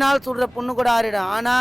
கம்பினால் சுடுற புண்ணு கூட ஆறிடும். ஆனா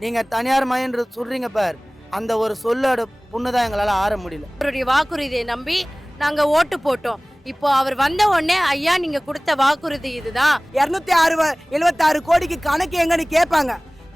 நீங்க தனியார் மயன்று சுடுறீங்க பார். அந்த ஒரு சொல்லோட புண்ணு தான் எங்களால ஆற முடியல. அவருடைய வாக்குறுதியை நம்பி நாங்க ஓட்டு போட்டோம். இப்போ அவர் வந்த உடனே ஐயா நீங்க கொடுத்த வாக்குறுதி இதுதான். இரநூத்தி ஆறு எழுபத்தாறு கோடிக்கு கணக்கு எங்கன்னு கேட்பாங்க.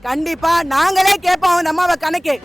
கண்டிப்பா நாங்களே கேட்போம் அம்மாவை கணக்கு.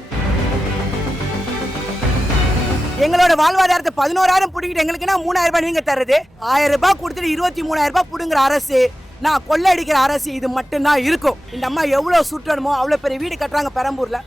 எங்களோட வாழ்வாதாரத்தை பதினோராயிரம் பிடிக்கிட்டு எங்களுக்குன்னா மூணாயிரம் ரூபாய் நீங்க தருது ஆயிரம் ரூபாய் கொடுத்துட்டு இருபத்தி மூணாயிரம் ரூபாய் பிடுங்குற அரசு. நான் கொள்ளையடிக்கிற அரசு இது மட்டும்தான் இருக்கும். இந்த அம்மா எவ்வளோ சுற்றணுமோ அவ்வளோ பெரிய வீடு கட்டுறாங்க பெரம்பூரில்.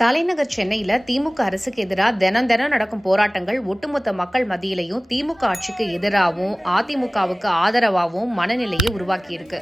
தலைநகர் சென்னையில திமுக அரசுக்கு எதிராக தினம் தினம் நடக்கும் போராட்டங்கள் ஒட்டுமொத்த மக்கள் மத்தியிலையும் திமுக ஆட்சிக்கு எதிராகவும் அதிமுகவுக்கு ஆதரவாகவும் மனநிலையை உருவாக்கியிருக்கு.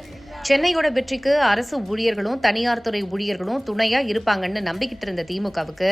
சென்னையோட வெற்றிக்கு அரசு ஊழியர்களும் தனியார் துறை ஊழியர்களும் துணையா இருப்பாங்கன்னு நம்பிக்கிட்டு இருந்த திமுகவுக்கு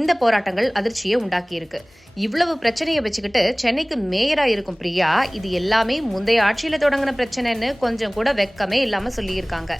இந்த போராட்டங்கள் அதிர்ச்சியை உண்டாக்கியிருக்கு. இவ்வளவு பிரச்சனையை வச்சுக்கிட்டு சென்னைக்கு மேயரா இருக்கும் பிரியா இது எல்லாமே முந்தைய ஆட்சியில தொடங்கின பிரச்சனைன்னு கொஞ்சம் கூட வெக்கமே இல்லாம சொல்லியிருக்காங்க.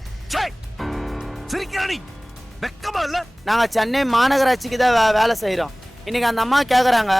வெக்கமா இல்ல? நாங்க சென்னை மாநகராட்சிக்கு தான் வே- வேலை செய்யறோம் இன்னைக்கு அந்த அம்மா கேக்குறாங்க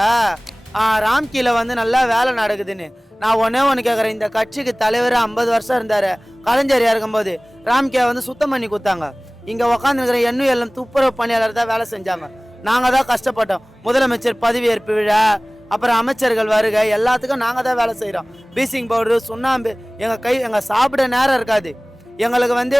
ராம்கில வந்து நல்லா வேலை நடக்குதுன்னு. நான் ஒன்னே ஒன்று கேட்குறேன் இந்த கட்சிக்கு தலைவர் ஐம்பது வருஷம் இருந்தாரு. கலைஞர் இருக்கும்போது ராம்கே வந்து சுத்தம் பண்ணி கொடுத்தாங்க. இங்க உக்காந்துருக்கிற எண்ணு எல்லாம் துப்புரவு பணியாளர் தான் வேலை செஞ்சாங்க. நாங்க தான் கஷ்டப்பட்டோம். முதலமைச்சர் பதவியேற்பு விழா அப்புறம் அமைச்சர்கள் வருகை எல்லாத்துக்கும் நாங்க தான் வேலை செய்கிறோம் பீசிங் பவுடரு சுண்ணாம்பு எங்க கை எங்க சாப்பிட நேரம் இருக்காது. எங்களுக்கு வந்து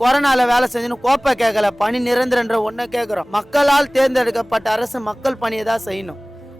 கொரோனால வேலை செஞ்சுன்னு கோப்பை கேட்கல பணி நிரந்தரன்ற ஒன்றை கேட்குறோம் மக்களால் தேர்ந்தெடுக்கப்பட்ட அரசு மக்கள் பணியை தான் செய்யணும்.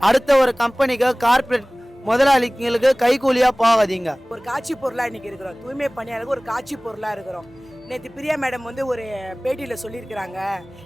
அடுத்த ஒரு கம்பெனிக்கு கார்ப்பரேட் முதலாளிங்களுக்கு கைகூலியா போகாதீங்க. ஒரு காட்சி பொருளா இன்னைக்கு இருக்கிறோம். தூய்மை பணியாளருக்கு ஒரு காட்சி பொருளா இருக்கிறோம். நேற்று பிரியா மேடம் வந்து ஒரு பேட்டியில் சொல்லியிருக்கிறாங்க.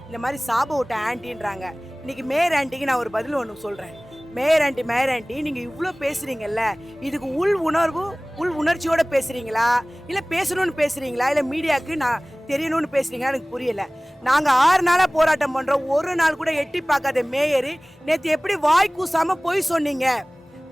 இந்த மாதிரி சாப விட்ட ஆண்டின்றாங்க. இன்னைக்கு மேயர் ஆண்டிக்கு நான் ஒரு பதில் ஒன்று சொல்கிறேன் மேயர் ஆன்ட்டி மேயர் நீங்கள் இவ்வளோ பேசுகிறீங்கல்ல இதுக்கு உள் உணர்வு உள் உணர்ச்சியோடு பேசுகிறீங்களா இல்லை பேசணும்னு பேசுகிறீங்களா இல்லை மீடியாவுக்கு நான் தெரியணும்னு பேசுகிறீங்களா எனக்கு புரியல. நாங்கள் ஆறு நாளாக போராட்டம் பண்ணுறோம் ஒரு நாள் கூட எட்டி பார்க்காத மேயர் நேற்று எப்படி வாய் கூசாமல் போய் சொன்னீங்க?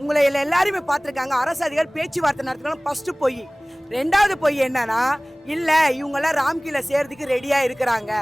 உங்களை எல்லாருமே பார்த்துருக்காங்க. அரசு அதிகாரி பேச்சுவார்த்தை நடத்தினாலும் ஃபஸ்ட்டு போய். ரெண்டாவது பொய் என்னன்னா இல்ல இவங்கெல்லாம் ராம்கீல சேர்த்துக்கு ரெடியா இருக்கிறாங்க.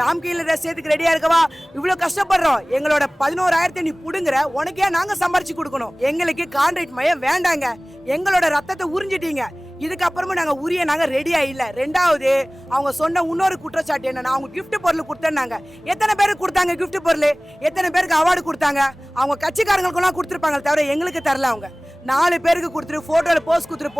ராம்கீல சேர்த்துக்கு ரெடியா இருக்கவா? இவ்வளவு கஷ்டப்படுறோம். எங்களோட பதினோராயிரத்தை நீ புடுங்குற உனக்கே நாங்க சம்பாரிச்சு கொடுக்கணும். எங்களுக்கு கான்ட்ராக்ட் மையம் வேண்டாங்க. எங்களோட ரத்தத்தை உறிஞ்சிட்டீங்க. இதுக்கப்புறமும் நாங்க உரிய நாங்க ரெடியாக இல்லை. ரெண்டாவது அவங்க சொன்ன இன்னொரு குற்றச்சாட்டு என்னன்னா அவங்க கிஃப்ட் பொருள் கொடுத்தேன்னாங்க. எத்தனை பேருக்கு கொடுத்தாங்க கிஃப்ட் பொருள்? எத்தனை பேருக்கு அவார்டு கொடுத்தாங்க? அவங்க கட்சிக்காரங்களுக்கெல்லாம் கொடுத்துருப்பாங்க தவிர எங்களுக்கு தரல அவங்க. நாலு பேருக்கு கொடுத்துட்டு போட்டோல போஸ்ட் கொடுத்துட்டு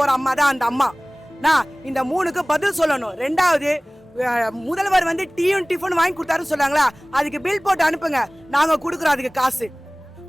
போற அம்மா தான் அந்த அம்மா. நான் இந்த மூணுக்கு பதில் சொல்லணும். ரெண்டாவது முதல்வர் வந்து டீயும் டிஃபன் வாங்கி கொடுத்தாருன்னு சொன்னாங்களா? அதுக்கு பில் போட்டு அனுப்புங்க. நாங்க கொடுக்குறோம் அதுக்கு காசு.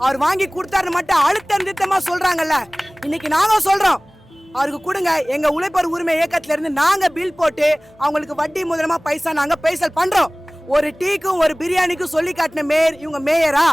அவர் வாங்கி கொடுத்தாருன்னு மட்டும் அழுத்த நிறுத்தமா சொல்றாங்கல்ல? இன்னைக்கு நாங்க சொல்றோம். அவருக்கு கொடுங்க. எங்க உழைப்பர் உரிமை இயக்கத்துல இருந்து நாங்க பில் போட்டு அவங்களுக்கு வட்டி முதலமா பைசா நாங்க பைசல் பண்றோம். ஒரு டீக்கும் ஒரு பிரியாணிக்கும் சொல்லி காட்டின மேயர் இவங்க மேயரா?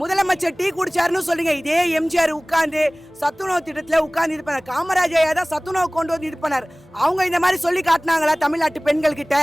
முதலமைச்சர் டீ குடிச்சாருன்னு சொல்லுங்க. இதே எம்ஜிஆர் உட்கார்ந்து சத்துணவு திட்டத்தில் உட்கார்ந்து இது பண்ணார். காமராஜ் ஐயா தான் சத்துணவு கொண்டு வந்து இது பண்ணார். அவங்க இந்த மாதிரி சொல்லி காட்டினாங்களா தமிழ்நாட்டு பெண்கள் கிட்ட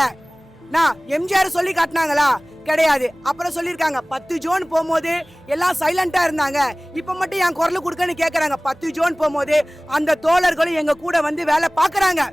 நான் எம்ஜிஆர் சொல்லி காட்டினாங்களா? கிடையாது. அப்புறம் சொல்லியிருக்காங்க பத்து ஜோன் போகும்போது எல்லாம் சைலண்டாக இருந்தாங்க. இப்போ மட்டும் என் குரல் கொடுக்கன்னு கேட்குறாங்க பத்து ஜோன் போகும்போது அந்த தோழர்களும் எங்கள் கூட வந்து வேலை பார்க்குறாங்க.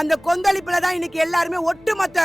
அந்த கொந்தளிப்பில் தான் இன்னைக்கு எல்லாருமே ஒட்டுமொத்த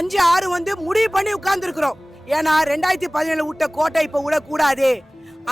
அஞ்சு ஆறு வந்து முடிவு பண்ணி உட்காந்துருக்குறோம் ஏன்னா ரெண்டாயிரத்தி பதினேழு விட்ட கோட்டை இப்போ விடக்கூடாது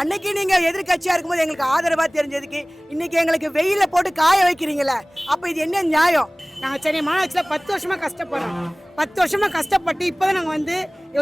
அன்னைக்கு நீங்க எதிர்கட்சியா இருக்கும்போது எங்களுக்கு ஆதரவா தெரிஞ்சதுக்கு இன்னைக்கு எங்களுக்கு வெயில போட்டு காய வைக்கிறீங்களே அப்ப இது என்ன நியாயம்? நாங்கள் சென்னை மாநகராட்சியில் பத்து வருஷமா கஷ்டப்படுறோம். பத்து வருஷமா கஷ்டப்பட்டு இப்போ தான் நாங்கள் வந்து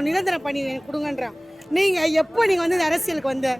நிரந்தரம் பண்ணி கொடுங்கன்றோம். நீங்கள் எப்போ நீங்கள் வந்து அரசியலுக்கு வந்த?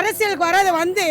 அரசியலுக்கு வராத வந்து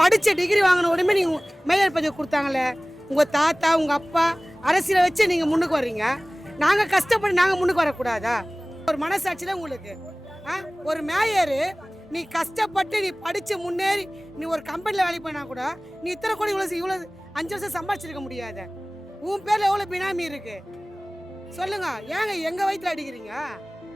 படிச்ச டிகிரி வாங்கின உடனே நீங்கள் மேயர் பதவி கொடுத்தாங்களே உங்கள் தாத்தா உங்கள் அப்பா அரசியலை வச்சு நீங்கள் முன்னுக்கு வர்றீங்க. நாங்கள் கஷ்டப்பட்டு நாங்கள் முன்னுக்கு வரக்கூடாதா? ஒரு மனசாட்சியில் உங்களுக்கு. ஆ? ஒரு மேயரு நீ கஷ்டப்பட்டு நீ படித்து முன்னேறி நீ ஒரு கம்பெனியில் வேலை போனால் கூட நீ இத்தனை கோடி இவ்வளோ இவ்வளோ அஞ்சு வருஷம் சம்பாதிச்சிருக்க முடியாத. உன் பேரில் எவ்வளோ பினாமி இருக்கு? சொல்லுங்க. ஏங்க எங்கள் வயிற்றில் அடிக்கிறீங்க?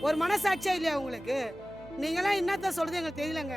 ஒரு மனசாட்சியா இல்லையா உங்களுக்கு? நீங்களாம் என்னத்த சொல்றது எங்களுக்கு தெரியலங்க.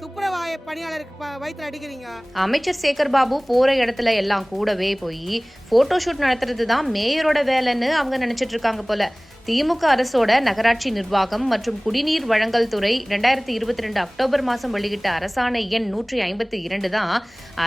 துப்புரவாய பணியாளருக்கு ப- அடிக்கிறீங்க. அமைச்சர் சேகர் பாபு போற இடத்துல எல்லாம் கூடவே போய் போட்டோ ஷூட் நடத்துறது தான் மேயரோட வேலைன்னு அவங்க நினைச்சிட்டு இருக்காங்க போல. திமுக அரசோட நகராட்சி நிர்வாகம் மற்றும் குடிநீர் வழங்கல் துறை ரெண்டாயிரத்தி இருபத்தி ரெண்டு அக்டோபர் மாதம் வெளியிட்ட அரசாணை எண் நூற்றி ஐம்பத்தி இரண்டு தான்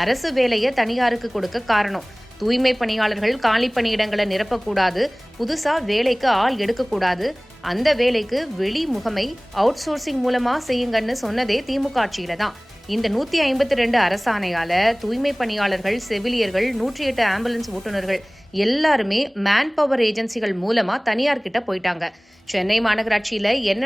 அரசு வேலையை தனியாருக்கு கொடுக்க காரணம். தூய்மை பணியாளர்கள் காலி பணியிடங்களை நிரப்பக்கூடாது புதுசா வேலைக்கு ஆள் எடுக்கக்கூடாது. அந்த வேலைக்கு வெளி முகமை அவுட் சோர்சிங் மூலமா செய்யுங்கன்னு சொன்னதே திமுக ஆட்சியில தான். இந்த நூத்தி ஐம்பத்தி ரெண்டு அரசாணையால தூய்மை பணியாளர்கள் செவிலியர்கள் நூற்றி எட்டு ஆம்புலன்ஸ் ஓட்டுநர்கள் எல்லாருமே மேன் பவர் ஏஜென்சிகள் மூலமா தனியார் கிட்ட போயிட்டாங்க. சென்னை மாநகராட்சியில என்ன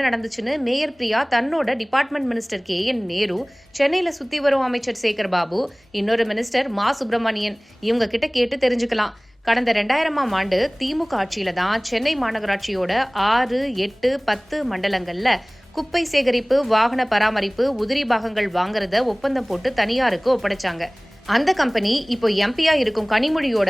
நடந்துச்சுன்னு மேயர் பிரியா தன்னோட department minister K N Nehru சென்னையில சுத்தி வரும் அமைச்சர் சேகர் பாபு இன்னொரு மினிஸ்டர் மா சுப்பிரமணியன் இவங்க கிட்ட கேட்டு தெரிஞ்சுக்கலாம். கடந்த ரெண்டாயிரமாம் ஆண்டு திமுக ஆட்சியில தான் சென்னை மாநகராட்சியோட ஆறு எட்டு பத்து மண்டலங்கள்ல குப்பை சேகரிப்பு வாகன பராமரிப்பு உதிரி பாகங்கள் வாங்குறத ஒப்பந்தம் போட்டு தனியாருக்கு ஒப்படைச்சாங்க. அந்த கம்பெனி இப்போ எம்பியா இருக்கும் கனிமொழியோட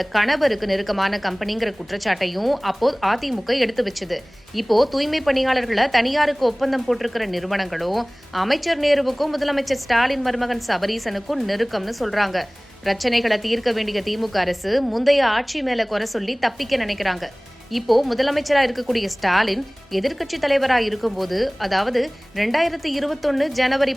கணவருக்கு நெருக்கமான கம்பெனிங்கிற குற்றச்சாட்டையும் அப்போ அதிமுக எடுத்து வச்சுது. இப்போ தூய்மை பணியாளர்களை தனியாருக்கு ஒப்பந்தம் போட்டிருக்கிற நிறுவனங்களும் அமைச்சர் நேருவுக்கும் முதலமைச்சர் ஸ்டாலின் மருமகன் சபரீசனுக்கும் நெருக்கம்னு சொல்றாங்க. பிரச்சனைகளை தீர்க்க வேண்டிய திமுக அரசு முந்தைய ஆட்சி மேல குறை சொல்லி தப்பிக்க நினைக்கிறாங்க. இப்போ முதலமைச்சராக இருக்கக்கூடிய ஸ்டாலின் எதிர்க்கட்சி தலைவராக இருக்கும்போது அதாவது ரெண்டாயிரத்தி இருபத்தொன்னு ஜனவரி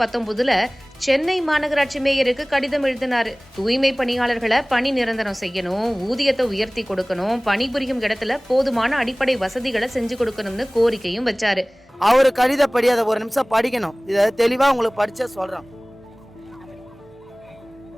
பத்தொன்பதுல சென்னை மாநகராட்சி மேயருக்கு கடிதம் எழுதினாரு. தூய்மை பணியாளர்களை பணி நிரந்தரம் செய்யணும் ஊதியத்தை உயர்த்தி கொடுக்கணும் பணிபுரியும் இடத்துல போதுமான அடிப்படை வசதிகளை செஞ்சு கொடுக்கணும்னு கோரிக்கையும் வச்சாரு. அவர் கடிதப்படி அதை ஒரு நிமிஷம் படிக்கணும். இதை தெளிவாக உங்களுக்கு படிச்ச சொல்கிறேன்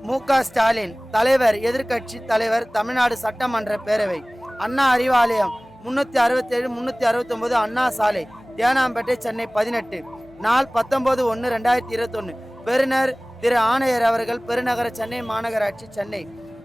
மு க ஸ்டாலின் தலைவர் எதிர்க்கட்சி தலைவர் தமிழ்நாடு சட்டமன்ற பேரவை. அண்ணா அறிவாலயம் முன்னூற்றி அறுபத்தேழு முந்நூற்றி அறுபத்தொம்போது அண்ணா சாலை தேனாம்பேட்டை சென்னை பதினெட்டு. நாள் பத்தொம்போது ஒன்று ரெண்டாயிரத்தி இருபத்தொன்று பெருநர் திரு ஆணையர் அவர்கள் பெருநகர சென்னை மாநகராட்சி சென்னை.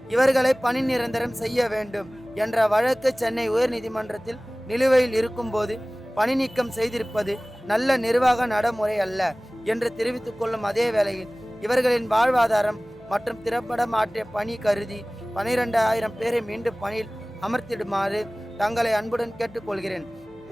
இவர்களை பணி நிரந்தரம் செய்ய வேண்டும் என்ற வழக்கு சென்னை உயர்நீதிமன்றத்தில் நிலுவையில் இருக்கும்போது பணி நீக்கம் செய்திருப்பது நல்ல நிர்வாக நடைமுறை அல்ல என்று தெரிவித்துக் கொள்ளும் அதே வேளையில் இவர்களின் வாழ்வாதாரம் மற்றும் திறப்பட மாற்றிய பணி கருதி பனிரெண்டாயிரம் பேரை மீண்டும் பணியில் அமர்த்திடுமாறு தங்களை அன்புடன் கேட்டுக்கொள்கிறேன்.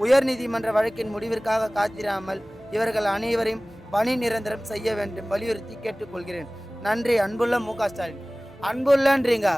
உயர் நீதிமன்ற வழக்கின் முடிவிற்காக காத்திராமல் இவர்கள் அனைவரையும் பணி நிரந்தரம் செய்ய வேண்டும் வலியுறுத்தி கேட்டுக்கொள்கிறேன். நன்றி அன்புள்ள மு க ஸ்டாலின். அன்புள்ளன்றீங்க.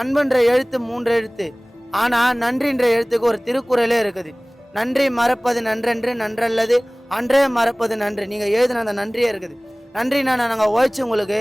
அன்புன்ற எழுத்து மூன்று எழுத்து. ஆனால் நன்றின்ற எழுத்துக்கு ஒரு திருக்குறளே இருக்குது. நன்றி மறப்பது நன்றென்று நன்றல்லது அன்றே மறப்பது நன்று. நீங்கள் எழுதின அந்த நன்றியே இருக்குது. நன்றினா நான் நாங்க உங்களுக்கு.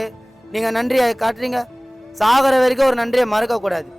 நீங்கள் நன்றியை காட்டுறீங்க. சாகர வரைக்கும் ஒரு நன்றியை மறக்கக்கூடாது.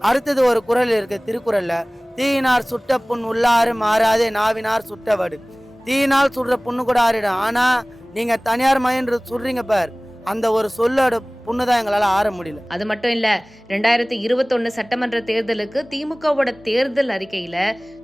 அடுத்தது ஒரு குறள் இருக்கு திருக்குறள்ல. தீயினார் சுட்ட புண் உள்ளாறு மாறாதே நாவினார் சுட்டவடு தீயினால் சுடுற புண்ணு கூட ஆறிடும். ஆனா நீங்க தனியார் மயன்று சுடுறீங்க பார். அந்த ஒரு சொல்லோட புண்ணு தான் எங்களால ஆற முடியல. அது மட்டும் இல்ல ரெண்டாயிரத்தி இருபத்தொன்னு சட்டமன்ற தேர்தலுக்கு திமுகவோட தேர்தல் அறிக்கையில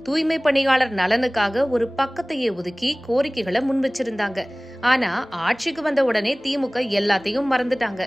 தூய்மை பணியாளர் நலனுக்காக ஒரு பக்கத்தையே ஒதுக்கி கோரிக்கைகளை முன் வச்சிருந்தாங்க ஆனா ஆட்சிக்கு வந்த உடனே திமுக எல்லாத்தையும் மறந்துட்டாங்க.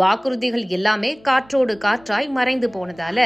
வாக்குறுதிகள் எல்லாமே காற்றோடு காற்றாய் மறைந்து போனதால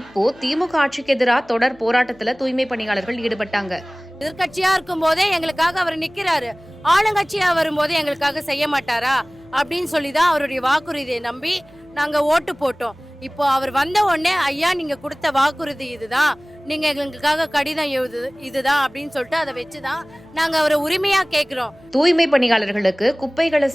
இப்போ திமுக ஆட்சிக்கு எதிராக தொடர் போராட்டத்துல தூய்மை பணியாளர்கள் ஈடுபட்டாங்க. எதிர்கட்சியா இருக்கும் போதே எங்களுக்காக அவர் நிக்கிறாரு. ஆளுங்கட்சியா வரும்போது எங்களுக்காக செய்ய மாட்டாரா? அப்படின்னு சொல்லி தான் அவருடைய வாக்குறுதியை நம்பி நாங்கள் ஓட்டு போட்டோம். இப்போ அவர் வந்த உடனே ஐயா நீங்கள் கொடுத்த வாக்குறுதி இதுதான். நீங்கள் எங்களுக்காக கடிதம் எழுது இதுதான் அப்படின்னு சொல்லிட்டு அதை வச்சு தான் நாங்கள் அவரை உரிமையா கேட்குறோம் தூய்மை பணியாளர்களுக்கு குப்பைகளை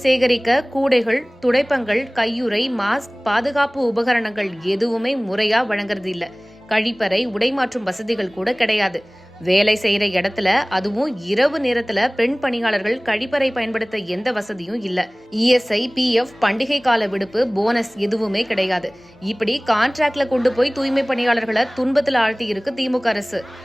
சேகரிக்க கூடைகள் துடைப்பங்கள் கையுறை மாஸ்க் பாதுகாப்பு உபகரணங்கள் எதுவுமே முறையா வழங்குறது இல்ல. கழிப்பறை உடைமாற்றும் வசதிகள் கூட கிடையாது. வேலை செய்கிற இடத்துல அதுவும் இரவு நேரத்துல பெண் பணியாளர்கள் கழிப்பறை பயன்படுத்த எந்த வசதியும் இல்ல. இஎஸ்ஐ பிஎஃப் பண்டிகை கால விடுப்பு போனஸ் எதுவுமே கிடையாது. இப்படி கான்ட்ராக்ட்ல கொண்டு போய் தூய்மை பணியாளர்களை துன்பத்துல ஆழ்த்தி இருக்கு திமுக அரசு.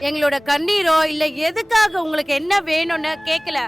எங்களோட கண்ணீரோ இல்ல எதுக்காக உங்களுக்கு என்ன வேணும்னு கேட்கல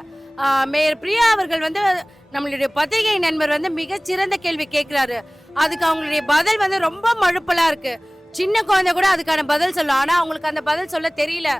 மேயர் பிரியா அவர்கள் வந்து நம்மளுடைய பத்திரிகை நண்பர் வந்து மிகச்சிறந்த கேள்வி கேட்கிறாரு அதுக்கு அவங்களுடைய பதில் வந்து ரொம்ப மழுப்பலா இருக்கு. சின்ன குழந்தை கூட அதுக்கான பதில் சொல்லும் ஆனா அவங்களுக்கு அந்த பதில் சொல்ல தெரியல.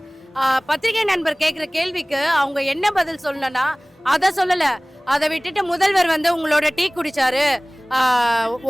பத்திரிகை நண்பர் கேட்குற கேள்விக்கு அவங்க என்ன பதில் சொல்லணும்னா அதை சொல்லலை. அதை விட்டுட்டு முதல்வர் வந்து உங்களோட டீ குடிச்சாரு.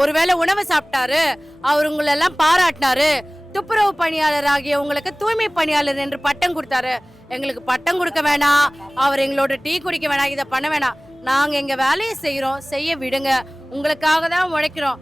ஒருவேளை உணவு சாப்பிட்டாரு. அவர் உங்களெல்லாம் பாராட்டினாரு. துப்புரவு பணியாளர் ஆகிய உங்களுக்கு தூய்மை பணியாளர் என்று பட்டம் கொடுத்தாரு. எங்களுக்கு பட்டம் கொடுக்க வேணாம். அவர் எங்களோட டீ குடிக்க வேணாம். இதை பண்ண வேணாம். நாங்கள் எங்கள் வேலையை செய்கிறோம் செய்ய விடுங்க. உங்களுக்காக தான் உழைக்கிறோம்.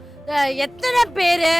எத்தனை பேர்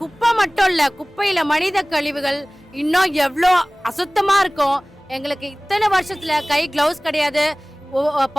குப்பை மட்டும் இல்லை குப்பையில் மனித கழிவுகள் இன்னும் எவ்வளோ அசுத்தமாக இருக்கும்? எங்களுக்கு இத்தனை வருஷத்தில் கை க்ளவுஸ் கிடையாது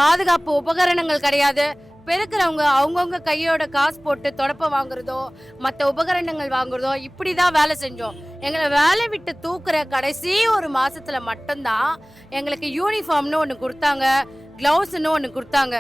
பாதுகாப்பு உபகரணங்கள் கிடையாது. பெருக்கிறவங்க அவங்கவுங்க கையோட காசு போட்டு தொடப்ப வாங்குறதோ மற்ற உபகரணங்கள் வாங்குறதோ இப்படி தான் வேலை செஞ்சோம். எங்களை வேலை விட்டு தூக்குற கடைசி ஒரு மாதத்தில் மட்டும்தான் எங்களுக்கு யூனிஃபார்ம்னு ஒன்று கொடுத்தாங்க க்ளவுஸ்னு ஒன்று கொடுத்தாங்க.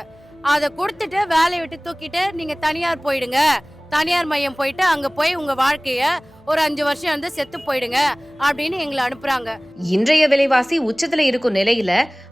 அதை கொடுத்துட்டு வேலையை விட்டு தூக்கிட்டு நீங்கள் தனியார் போயிடுங்க. தனியார் மையம் போயிட்டு அங்கே போய் உங்கள் வாழ்க்கையை ஒரு அஞ்சு வருஷம் வந்து செத்து போயிடுங்க அப்படின்னு எங்களை அனுப்புறாங்க. இன்றைய விலைவாசி உச்சத்துல இருக்கும் நிலையில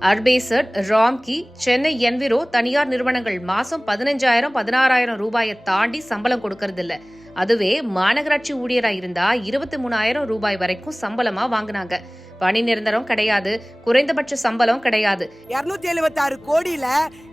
அர்பேசட் ராம்கி சென்னை என்விரோ தனியார் நிறுவனங்கள் மாசம் பதினஞ்சாயிரம் பதினாறாயிரம் ரூபாயை தாண்டி சம்பளம் கொடுக்கறது இல்ல அதுவே மாநகராட்சி ஊழியரா இருந்தா இருபத்தி மூணாயிரம் ரூபாய் வரைக்கும் சம்பளமா வாங்கினாங்க. பணி நிரந்தரம் கிடையாது குறைந்தபட்ச சம்பளம் கிடையாது. இரநூத்தி எழுபத்தாறு கோடியில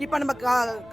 இப்ப நம்ம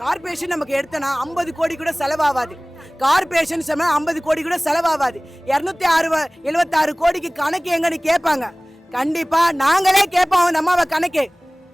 கார்பரேஷன் நமக்கு எடுத்தனா ஐம்பது கோடி கூட செலவாகாது. கார்பரேஷன் செம ஐம்பது கோடி கூட செலவாகாது. இரநூத்தி எழுபத்தி எழுபத்தாறு கோடிக்கு கணக்கு எங்கன்னு கேட்பாங்க. கண்டிப்பா நாங்களே கேட்போம் நம்ம அம்மாவை கணக்கு.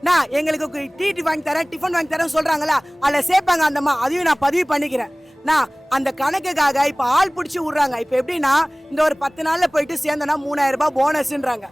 நான் எங்களுக்கு டீ வாங்கி தரேன் டிஃபன் வாங்கி தரேன் சொல்றாங்களா? அதில் சேர்ப்பாங்க அந்தம்மா அதையும் நான் பதிவு பண்ணிக்கிறேன். நான் அந்த கணக்குக்காக இப்போ ஆள் பிடிச்சி விட்றாங்க. இப்போ எப்படின்னா இந்த ஒரு பத்து நாளில் போயிட்டு சேர்ந்தோன்னா மூணாயிரம் ரூபாய் போனஸ்ன்றாங்க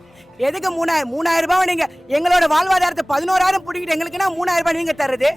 எதுக்கு மூணாயிரம் மூணாயிரம் ரூபாய் நீங்கள் எங்களோட வாழ்வாதாரத்தை பதினோராயிரம் பிடிக்கிட்டு எங்களுக்குன்னா மூணாயிரம் ரூபாய் நீங்கள் தருது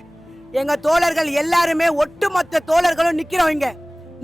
எங்கள் தோழர்கள் எல்லாருமே ஒட்டுமொத்த தோழர்களும் நிற்கிறோம் இங்கே.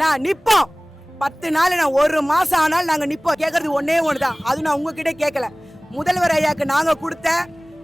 நான் நிற்போம் பத்து நாள் நான் ஒரு மாதம் ஆனால் நாங்க நிப்போம். கேட்கறது ஒன்று தான் அது நான் உங்ககிட்ட கேட்கல முதல்வர் ஐயாக்கு நாங்கள் கொடுத்த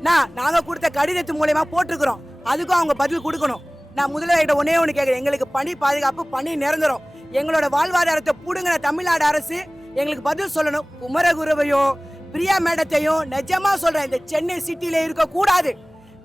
நான் நாங்கள் கொடுத்த கடிதத்து மூலயமா போட்டிருக்கிறோம். அதுக்கும் அவங்க பதில் கொடுக்கணும். நான் முதல்வர்கிட்ட ஒன்னே ஒன்று கேட்குறேன் எங்களுக்கு பணி பாதுகாப்பு பணி நிரந்தரம். எங்களோட வாழ்வாதாரத்தை புடுங்கின தமிழ்நாடு அரசு எங்களுக்கு பதில் சொல்லணும். குமரகுருவையும் பிரியா மேடத்தையும் நிஜமா சொல்றேன் இந்த சென்னை சிட்டியில இருக்கக்கூடாது.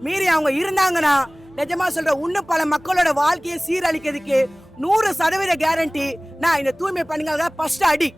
மீறி அவங்க இருந்தாங்கன்னா நிஜமா சொல்றேன் இன்னும் பல மக்களோட வாழ்க்கையை சீரழிக்கிறதுக்கு நூறு சதவீத கேரண்டி நான் இந்த தூய்மை பணிகளுக்காக ஃபர்ஸ்ட் அடி.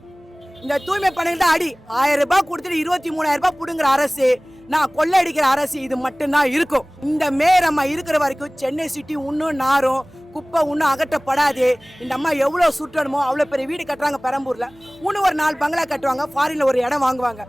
இந்த தூய்மை பணிகள் தான் அடி. ஆயிரம் ரூபாய் கொடுத்துட்டு இருபத்தி மூணாயிரம் ரூபாய் பிடுங்குற அரசு நான் கொள்ளடிக்கிற அரசு இது மட்டும்தான் இருக்கும். இந்த மேரம்மா இருக்கிற வரைக்கும் சென்னை சிட்டி இன்னும் நாரும் குப்பை இன்னும் அகற்றப்படாது. இந்த அம்மா எவ்வளோ சுற்றணுமோ அவ்வளோ பெரிய வீடு கட்டுறாங்க பெரம்பூரில். இன்னும் ஒரு நாலு பங்களா கட்டுவாங்க ஃபாரினில் ஒரு இடம் வாங்குவாங்க.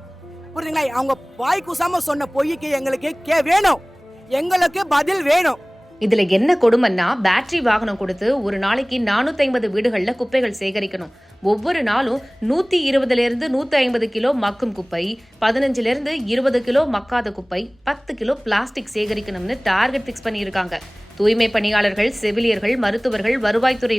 புரியுதுங்களா அவங்க வாய் கூசாமல் சொன்ன பொய்க்கு எங்களுக்கு கே வேணும். எங்களுக்கு பதில் வேணும். இதில் என்ன கொடுமைன்னா பேட்டரி வாகனம் கொடுத்து ஒரு நாளைக்கு நானூற்றி ஐம்பது வீடுகளில் குப்பைகள் சேகரிக்கணும். ஒவ்வொரு நாளும் நூற்றி இருபதுலேருந்து நூற்றி ஐம்பது கிலோ மக்கும் குப்பை பதினஞ்சுலேருந்து இருபது கிலோ மக்காத குப்பை பத்து கிலோ பிளாஸ்டிக் சேகரிக்கணும்னு டார்கெட் ஃபிக்ஸ் பண்ணியிருக்காங்க. தூய்மை பணியாளர்கள் செவிலியர்கள் மருத்துவர்கள் வருவாய்த்துறை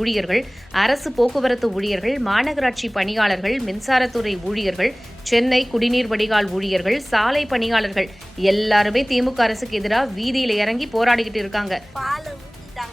ஊழியர்கள் அரசு போக்குவரத்து ஊழியர்கள் மாநகராட்சி பணியாளர்கள் மின்சாரத்துறை ஊழியர்கள் சென்னை குடிநீர் வடிகால் ஊழியர்கள் சாலை பணியாளர்கள் எல்லாருமே திமுக அரசுக்கு எதிராக வீதியில் இறங்கி போராடிக்கிட்டு இருக்காங்க. பால்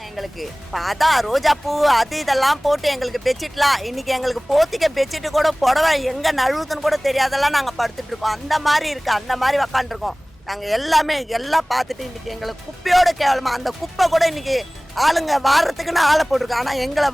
எங்களுக்கு. பார்த்தா ரோஜா பூ அது இதெல்லாம் போட்டு எங்களுக்கு பெட்ஷீட்லாம் இன்னைக்கு எங்களுக்கு போத்திக்க பெட்ஷீட்டு கூட புடவை எங்க நழுவுதுன்னு கூட தெரியாதெல்லாம் நாங்க படுத்துட்டு இருக்கோம். அந்த மாதிரி இருக்கு அந்த மாதிரி உக்காந்துருக்கோம். நாங்கள் எல்லாமே எல்லாம் பார்த்துட்டு இன்றைக்கி எங்களுக்கு குப்பையோட கேவலமா அந்த குப்பை கூட இன்றைக்கி ஆளுங்க வாடுறதுக்குன்னு ஆளை போட்டிருக்கோம் ஆனால் எங்களை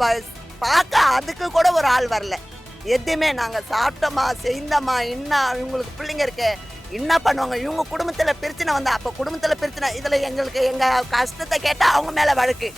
பார்க்க அதுக்கு கூட ஒரு ஆள் வரல. எதுவுமே நாங்கள் சாப்பிட்டோமா செய்தோமா என்ன இவங்களுக்கு பிள்ளைங்க இருக்கே என்ன பண்ணுவாங்க? இவங்க குடும்பத்தில் பிரச்சனை வந்தால் அப்போ குடும்பத்தில் பிரச்சனை இதில் எங்களுக்கு எங்கள் கஷ்டத்தை கேட்டால் அவங்க மேலே வழக்கு.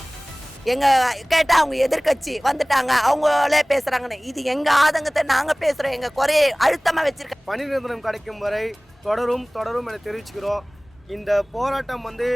எங்கள் கேட்டால் அவங்க எதிர்க்கட்சி வந்துட்டாங்க அவங்களே பேசுகிறாங்கன்னு இது எங்கள் ஆதங்கத்தை நாங்கள் பேசுகிறோம் எங்கள் குறையை அழுத்தமாக வச்சுருக்கேன் பணி நிரந்தரம் கிடைக்கும் வரை தொடரும் தொடரும் என தெரிவிச்சுக்கிறோம். இந்த போராட்டம் வந்து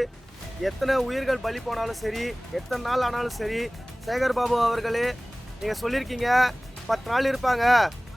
எத்தனை உயிர்கள் பலி போனாலும் சரி எத்தனை நாள் ஆனாலும் சரி சேகர் பாபு அவர்களே நீங்கள் சொல்லியிருக்கீங்க பத்து நாள் இருப்பாங்க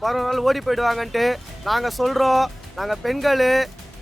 பதினொரு நாள் ஓடி போயிடுவாங்கன்ட்டு நாங்கள் சொல்கிறோம் நாங்கள் பெண்கள்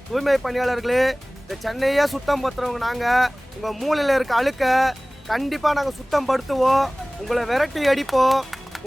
தூய்மை பணியாளர்களே இந்த சென்னையே சுத்தம் படுத்துறவங்க நாங்கள் உங்கள் மூலையில் இருக்க அழுக்க கண்டிப்பாக நாங்கள் சுத்தம் படுத்துவோம். உங்களை விரட்டி அடிப்போம்.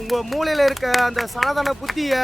உங்கள் மூலையில் இருக்க அந்த சனாதன புத்தியை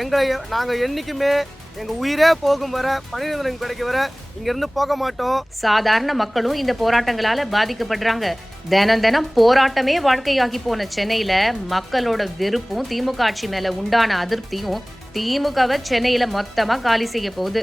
எங்களை நாங்கள் என்றைக்குமே எங்கள் உயிரே போகும் வர பணி கிடைக்க வர இங்கேருந்து போக மாட்டோம். சாதாரண மக்களும் இந்த போராட்டங்களால பாதிக்கப்படுறாங்க. தினம் தினம் போராட்டமே வாழ்க்கையாகி போன சென்னையில மக்களோட வெறுப்பும் திமுக ஆட்சி மேல உண்டான அதிருப்தியும் திமுகவை சென்னையில மொத்தமா காலி செய்ய போகுது.